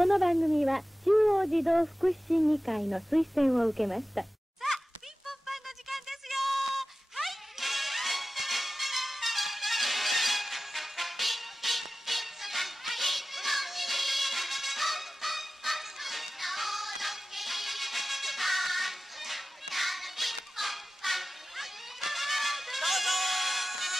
この番組は中央児童福祉審議会の推薦を受けました。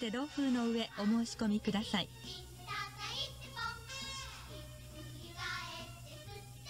て同封の上お申し込みください。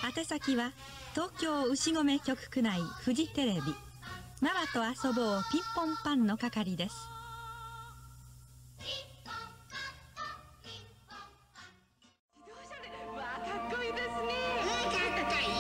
宛先は東京牛込局区内フジテレビ。ママと遊ぼうピンポンパンの係です。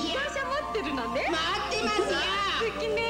自動車持ってるのね。待ってますよ。素敵ね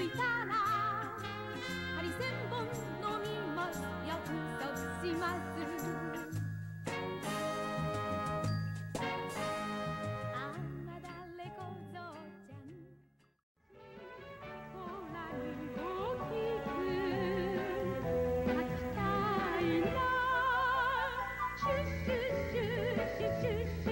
Sultana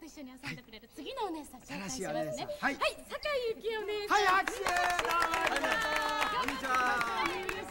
週からみんなと一緒に遊んでくれる次のお姉さん紹介楽ししますねはい。酒井ゆきお姉さんはい拍手。こんにちは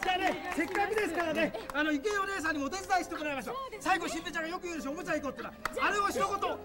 じゃあねせっかくですからねあの池江お姉さんにもお手伝いしてもらいましょう。最後しんぺちゃんがよく言うでしょおもちゃ行こうってのは。あれを一言どうぞ。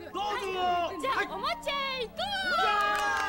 じゃはい。あおもちゃ行こう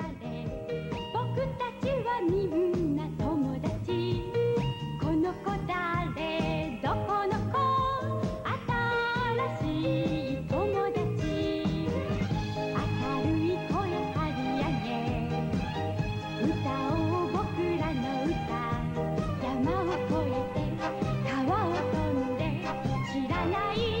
Bye.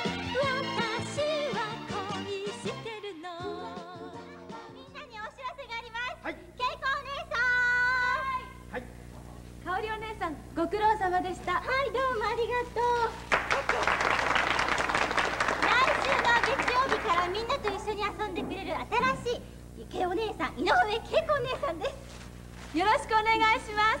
池お姉さん井上恵子お姉さんです。よろしくお願いします。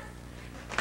さ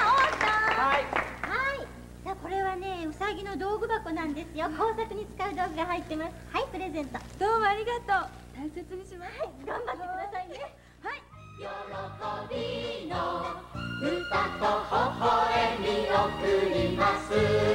あ王さん。はい。はい。さあこれはねうさぎの道具箱なんですよ。工作に使う道具が入ってます。はいプレゼント。どうもありがとう。大切にします。はい頑張ってくださいね。はい。喜びの歌と微笑み送ります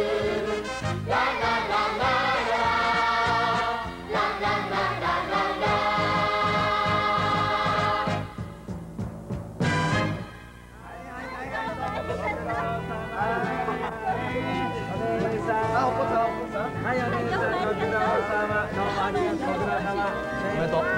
めでとう。はい。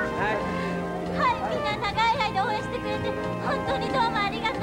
はいみんな長い間応援してくれて本当にどうもありがとう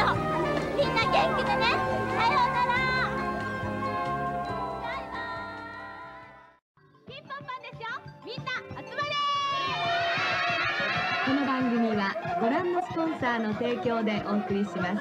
みんな元気でねさようならバイバイピンポンパンですよみんな集まれこの番組はご覧のスポンサーの提供でお送りします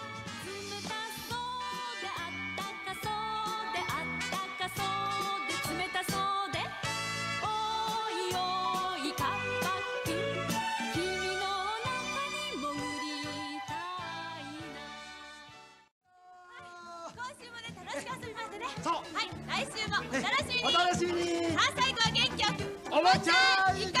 ね。そう。はい。来週もお楽しみに。お楽しみに。さあ最後は元気よく。おもちゃいこ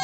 う